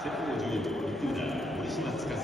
背番号14ミッドフィルダー森島司。背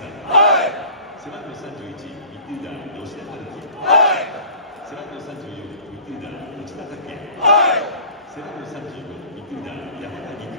番号31ミッドフィルダー吉田春樹。背番号34ミッドフィルダー内田拓也背番号35ミッドルダー山田陸。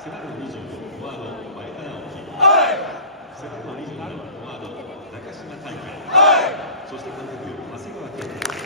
背番号25フォワード前田直樹。背番号27フォワード中島大輝そして監督長谷川健太。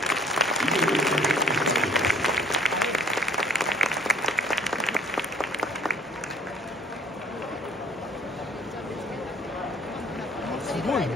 Muy.